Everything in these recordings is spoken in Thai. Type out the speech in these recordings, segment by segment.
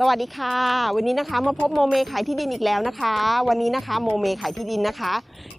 สวัสดีค่ะ วันนี้นะคะมาพบโมเมขายที่ดินอีกแล้วนะคะ วันนี้นะคะโมเมขายที่ดินนะคะ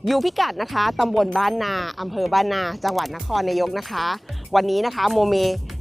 อยู่พิกัดนะคะตำบลบ้านนาอำเภอบ้านนา จังหวัดนครนายกนะคะ วันนี้นะคะโมเม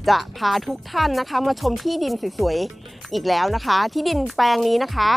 จะพาทุกท่านนะคะ มาชมที่ดินสวยๆอีกแล้วนะคะ ที่ดินแปลงนี้นะคะ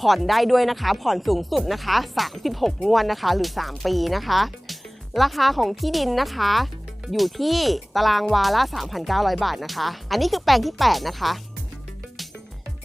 ผ่อนได้ด้วยนะคะ ผ่อนสูงสุดนะคะ 36 งวดนะคะ หรือ 3 ปีนะคะ ราคาของที่ดินนะคะอยู่ที่ตารางวาละ 3,900 บาทนะคะ อันนี้คือแปลงที่ 8 นะคะ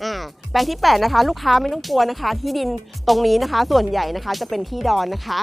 อ่าแปลงที่ 8 นะคะ ลูกค้าไม่ต้องกลัวนะคะ ที่ดินตรงนี้นะคะ ส่วนใหญ่นะคะจะเป็นที่ดอนนะคะ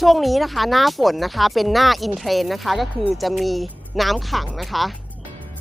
ช่วงนี้นะคะ หน้าฝนนะคะเป็นหน้าอินเทรนนะคะ ก็คือจะมีน้ำขังนะคะ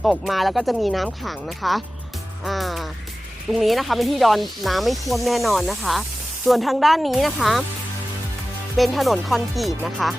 ตกมาแล้วก็จะมีน้ำขังนะคะอ่าตรงนี้นะคะเป็นที่ดอนน้ำไม่ท่วมแน่นอนนะคะ ส่วนทางด้านนี้นะคะ เป็นถนนคอนกรีตนะคะ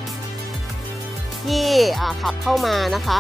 ที่ขับเข้ามานะคะ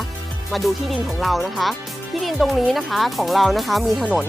มาดูที่ดินของเรานะคะ ที่ดินตรงนี้นะคะของเรานะคะมีถนน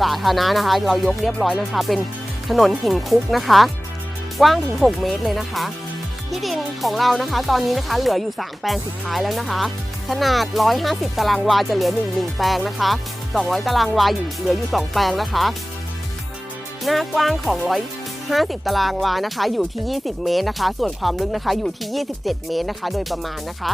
สาธารณะนะคะ เรายกเรียบร้อยนะคะ เป็นถนนหินคุกนะคะ กว้างถึง 6 เมตรเลยนะคะ ที่ดินของเรานะคะ ตอนนี้นะคะเหลืออยู่ 3 แปลงสุดท้ายแล้วนะคะ ขนาด 150 ตารางวาจะเหลือ 1 1 แปลงนะคะ 200 ตารางวาอยู่เหลืออยู่ 2 แปลงนะคะ หน้ากว้างของ 50 ตารางวานะคะ อยู่ที่ 20 เมตรนะคะ ส่วนความลึกนะคะอยู่ที่ 27 เมตรนะคะ โดยประมาณนะคะ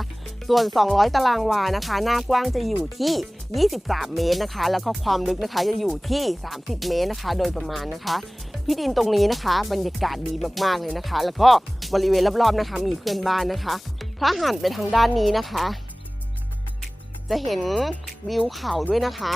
ส่วน 200 ตารางวานะคะ หน้ากว้างจะอยู่ที่ 23 เมตรนะคะ แล้วก็ความลึกนะคะจะอยู่ที่ 30 เมตรนะคะ โดยประมาณนะคะที่ดินตรงนี้นะคะ บรรยากาศดีมากๆเลยนะคะ แล้วก็บริเวณรอบๆนะคะ มีเพื่อนบ้านนะคะ ถ้าหันไปทางด้านนี้นะคะ จะเห็นวิวเขาด้วยนะคะ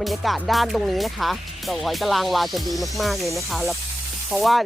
บรรยากาศด้านตรงนี้นะคะ200ตารางวาจะดีมากๆเลยนะคะแล้ว ราะว่า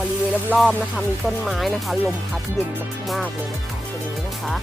บริเวณรอบๆนะคะ มีต้นไม้นะคะ ลมพัดเย็นมากๆเลยนะคะตรงนี้นะคะ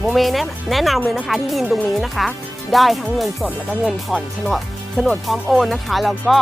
โมเมแนะแนะนำเลยนะคะที่ดินตรงนี้นะคะ ได้ทั้งเงินสดแล้วก็เงินผ่อนโฉนดโฉนดพร้อมโอนนะคะ แล้วก็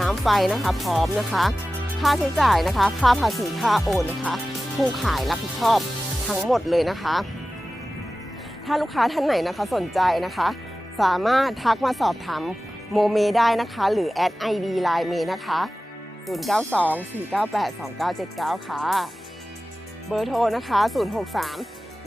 น้ำไฟนะคะพร้อมนะคะ ค่าใช้จ่ายนะคะ ค่าภาษีค่าโอนนะคะ ผู้ขายรับผิดชอบทั้งหมดเลยนะคะ ถ้าลูกค้าท่านไหนนะคะสนใจนะคะ สามารถทักมาสอบถาม โมเมได้นะคะ หรือแอด ID Line เมนะคะ 0924982979 ค่ะ เบอร์โทรนะคะ 063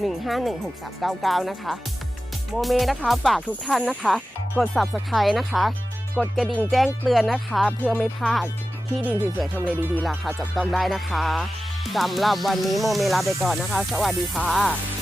1516399 นะคะ โมเมนะคะฝากทุกท่านนะคะ กด Subscribe นะคะ กดกระดิ่งแจ้งเตือนนะคะ เพื่อไม่พลาดที่ดินสวยๆทำเลดีๆราคาจับต้องได้นะคะสำหรับวันนี้โมเมลาไปก่อนนะคะ สวัสดีค่ะ